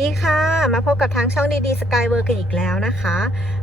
ดีค่ะ มาพบกับทางช่องดีๆสกายเวิร์กันอีกแล้วนะคะ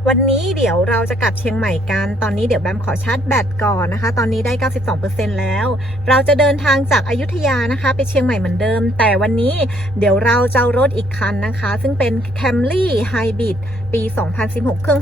วันนี้เดี๋ยวเราจะกลับเชียงใหม่กัน ตอนนี้เดี๋ยวแบมขอชาร์จแบตก่อนนะคะ ตอนนี้ได้ 92%แล้ว เราจะเดินทางจากอายุทยานะคะ ไปเชียงใหม่เหมือนเดิม แต่วันนี้เดี๋ยวเราจะรถอีกคันนะคะ ซึ่งเป็น Camry Hybrid ปี 2016 เครื่อง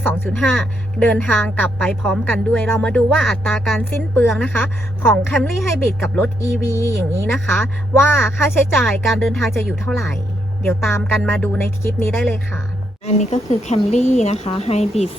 2.5 เดินทางกลับไปพร้อมกันด้วย เรามาดูว่าอัตราการสิ้นเปลืองนะคะ ของ Camry Hybrid กับรถ EV อย่างนี้นะคะ ว่าค่าใช้จ่ายการเดินทางจะอยู่เท่าไหร่ เดี๋ยวตามกันมาดูในคลิปนี้ได้เลยค่ะ อันนี้ก็คือ Camry นะคะ Hybrid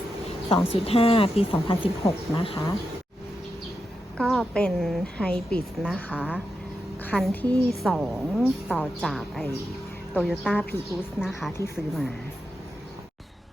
2.5 ปี 2016 นะคะ ก็เป็น Hybrid นะคะ คันที่ 2 ต่อจากไอ Toyota Prius นะคะที่ซื้อมา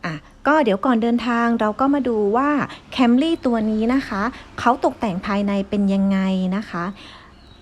อะก็เดี๋ยวก่อนเดินทางเราก็มาดูว่า Camry ตัวนี้นะคะ เขาตกแต่งภายในเป็นยังไงนะคะ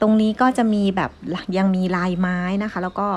ตรงนี้ก็จะมีแบบยังมีลายไม้นะคะ แล้วก็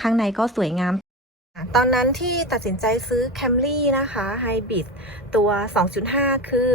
ข้างในก็สวยงาม ตอนนั้นที่ตัดสินใจซื้อ Camry นะคะ Hybrid ตัว 2.5 คือ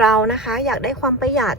เรานะคะอยากได้ความประหยัด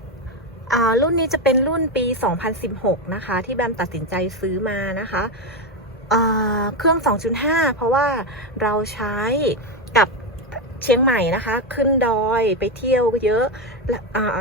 อ่ารุ่นนี้จะเป็นรุ่นปี 2016 นะคะ ที่แบมตัดสินใจซื้อมานะคะเครื่อง 2.5 เพราะว่าเราใช้กับเชียงใหม่นะคะ ขึ้นดอยไปเที่ยวเยอะและ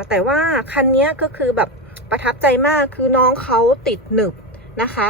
แต่ว่าคันนี้ก็คือแบบ ประทับใจมากคือน้องเขาติดหนึบนะคะ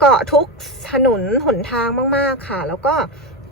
เกาะทุกถนนหนทางมากๆค่ะ แล้วก็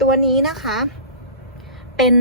ตัวนี้นะคะ เป็น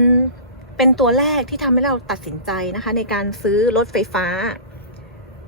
เป็นตัวแรกที่ทำให้เราตัดสินใจนะคะ ในการซื้อรถไฟฟ้า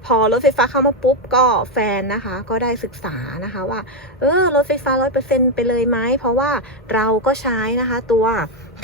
พอรถไฟฟ้าเข้ามาปุ๊บก็แฟนนะคะ ก็ได้ศึกษานะคะว่า เออรถไฟฟ้าร้อยเปอร์เซ็นไปเลยไหมเพราะว่าเราก็ใช้นะคะ ตัว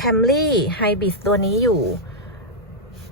Camry Hybrid ตัวนี้อยู่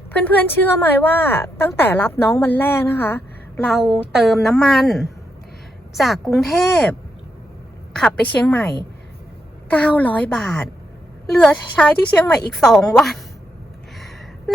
เพื่อนๆเชื่อไหมว่าตั้งแต่รับน้องวันแรกนะคะ เราเติมน้ำมัน จากกรุงเทพ ขับไปเชียงใหม่ 900 บาท เหลือใช้ที่เชียงใหม่อีก 2 วัน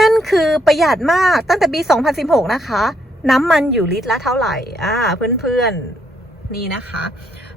นั่นคือประหยัดมากตั้งแต่ปี 2016 นะคะ น้ำมันอยู่ลิตรละเท่าไหร่ อ่า เพื่อนๆ นี่นะคะ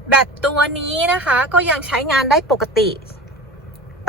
แบตตัวนี้นะคะ ก็ยังใช้งานได้ปกติ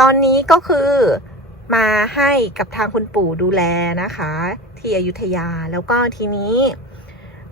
ตอนนี้ก็คือ มาให้กับทางคุณปู่ดูแลนะคะ ที่อยุธยาแล้วก็ทีนี้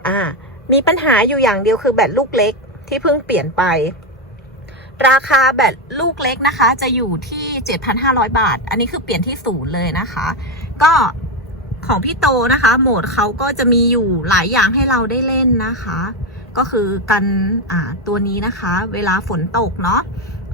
อ่ามีปัญหาอยู่อย่างเดียวคือแบตลูกเล็กที่เพิ่งเปลี่ยนไป ราคาแบตลูกเล็กนะคะ จะอยู่ที่ 7,500 บาท อันนี้คือเปลี่ยนที่ศูนย์เลยนะคะ ก็ของพี่โตนะคะ โหมดเขาก็จะมีอยู่หลายอย่างให้เราได้เล่นนะคะ ก็คือกันตัวนี้นะคะ เวลาฝนตกเนาะ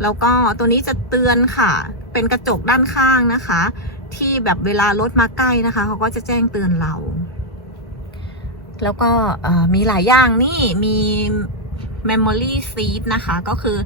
แล้วก็ตัวนี้จะเตือนค่ะ เป็นกระจกด้านข้างนะคะ ที่แบบเวลารถมาใกล้นะคะเขาก็จะแจ้งเตือนเรา แล้วก็มีหลายอย่างนี่มี memory seat นะคะ ก็คือ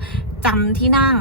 จำที่นั่ง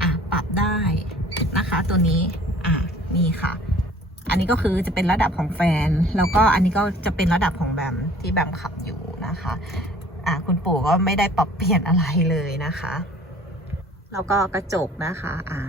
อะปรับได้นะคะ ตัวนี้อะนี่ค่ะ อันนี้ก็คือจะเป็นระดับของแฟน แล้วก็อันนี้ก็จะเป็นระดับของแบมที่แบมขับอยู่นะคะ อะคุณปู่ก็ไม่ได้ปรับเปลี่ยนอะไรเลยนะคะ แล้วก็กระจกนะคะอะ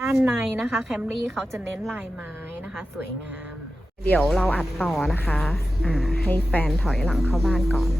ด้านในนะคะแคมรี่เขาจะเน้นลายไม้นะคะ สวยงาม เดี๋ยวเราอัดต่อนะคะอ่าให้แฟนถอยหลังเข้าบ้านก่อน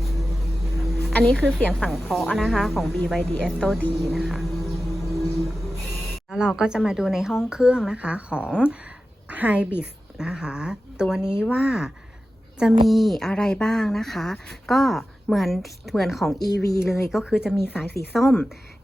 อันนี้คือเสียงสั่งเคาะนะคะของ BYD Esto D นะคะแล้วเราก็จะมาดูในห้องเครื่องนะคะของ Hybrid นะคะ ตัวนี้ว่า จะมีอะไรบ้างนะคะ ก็เหมือนเหมือนของ EV เลยก็คือจะมีสายสีส้ม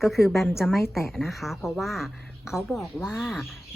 ก็คือแบมจะไม่แตะนะคะ เพราะว่าเขาบอกว่า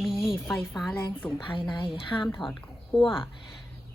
มีไฟฟ้าแรงสูงภายในห้ามถอดขั้ว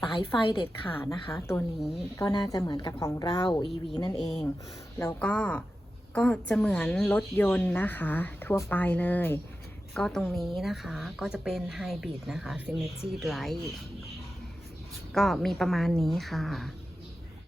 สายไฟเด็ดขาดนะคะ ตัวนี้ก็น่าจะเหมือนกับของเรา EV นั่นเอง แล้วก็ก็จะเหมือนรถยนต์นะคะ ทั่วไปเลย ก็ตรงนี้นะคะก็จะเป็นไฮบริดนะคะ Synergy Drive ก็มีประมาณนี้ค่ะ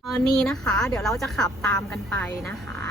ตอนนี้นะคะ เดี๋ยวเราจะขับตามกันไปนะคะ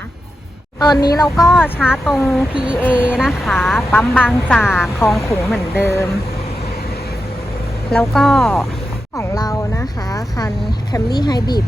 ตอนนี้เราก็ชาร์จตรง PA นะคะ ปั๊มบางจากคลองขุงเหมือนเดิม แล้วก็ของเรานะคะคัน Camry Hybrid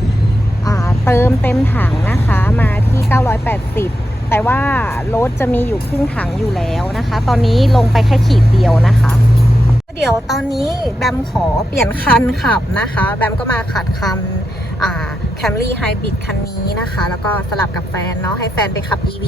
อ่าเติมเต็มถังนะคะมาที่ 980 แต่ว่ารถจะมีอยู่ครึ่งถังอยู่แล้วนะคะ ตอนนี้ลงไปแค่ขีดเดียวนะคะ เดี๋ยวตอนนี้แบมขอเปลี่ยนคันขับนะคะ แบมก็มาขัดคันอ่า Camry Hybrid คันนี้นะคะ แล้วก็สลับกับแฟนเนาะให้แฟนไปขับ EV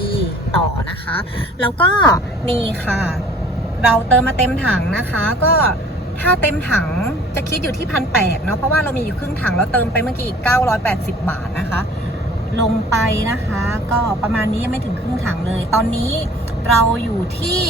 ต่อนะคะ แล้วก็นี่ค่ะ เราเติมมาเต็มถังนะคะ ก็ถ้าเต็มถังจะคิดอยู่ที่พันแปดเนาะเพราะว่าเรามีอยู่ครึ่งถังแล้วเติมไปเมื่อกี้อีก980 บาทนะคะ ลงไปนะคะ ก็ประมาณนี้ยังไม่ถึงครึ่งถังเลย ตอนนี้เราอยู่ที่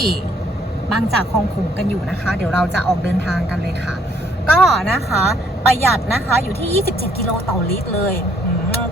บางจากคลองขุงกันอยู่นะคะ เดี๋ยวเราจะออกเดินทางกันเลยค่ะ ก็นะคะประหยัดนะคะอยู่ที่ 27 กิโลต่อลิตรเลย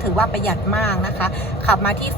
ถือว่าประหยัดมากนะคะ ขับมาที่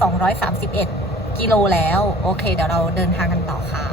231 กิโลแล้ว โอเค เดี๋ยวเราเดินทางกันต่อค่ะ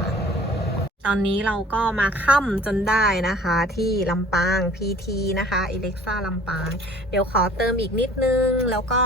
ตอนนี้เราก็มาค่ำจนได้นะคะ ที่ลำปาง PT นะคะอิเล็กซ่าลำปาง เดี๋ยวขอเติมอีกนิดนึง แล้วก็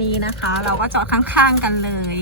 นี่นะคะ เราก็จอดข้างๆกันเลย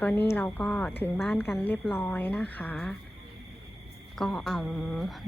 ก็นี่เราก็ถึงบ้านกันเรียบร้อยนะคะ ก็เอา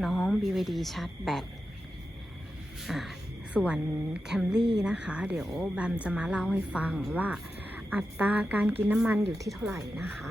น้อง BVD ชาร์จแบตอ่าส่วนแคมรี่นะคะ เดี๋ยวแบมจะมาเล่าให้ฟังว่าอัตราการกินน้ำมันอยู่ที่เท่าไหร่นะคะ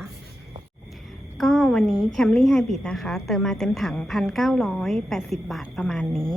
ก็วันนี้ Camry Hybrid นะคะ เติมมาเต็มถัง 1,980 บาทประมาณนี้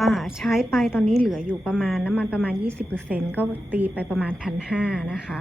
อ่าใช้ไปตอนนี้เหลืออยู่ประมาณน้ำมันประมาณ 20%ก็ตีไปประมาณ1,500นะคะ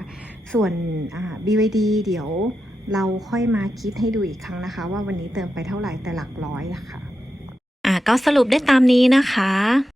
ส่วนอ่า BYD เดี๋ยวเราค่อยมาคิดให้ดูอีกครั้งนะคะ ว่าวันนี้เติมไปเท่าไหร่แต่หลักร้อยนะคะอ่าก็สรุปได้ตามนี้นะคะ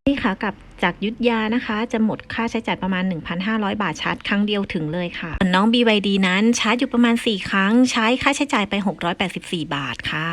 นี่ค่ะกลับจากยุทธยานะคะ จะหมดค่าใช้จ่ายประมาณ 1,500 บาทชาร์จครั้งเดียวถึงเลยค่ะส่วนน้อง BYD นั้นชาร์จอยู่ประมาณ 4 ครั้ง ใช้ค่าใช้จ่ายไป 684 บาทค่ะ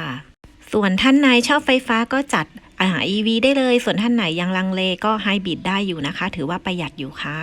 ส่วนท่านไหนชอบไฟฟ้าก็จัด อ่า EV ได้เลย ส่วนท่านไหนยังลังเลก็ไฮบริดได้อยู่นะคะ ถือว่าประหยัดอยู่ค่ะ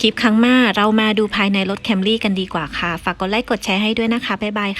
คลิปครั้งหน้าเรามาดูภายในรถแคมรี่กันดีกว่าค่ะ ฝากกดไลค์กดแชร์ให้ด้วยนะคะ บ๊ายบายค่ะ